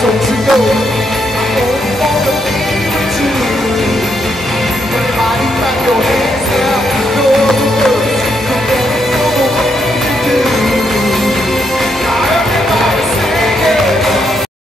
Don't you know?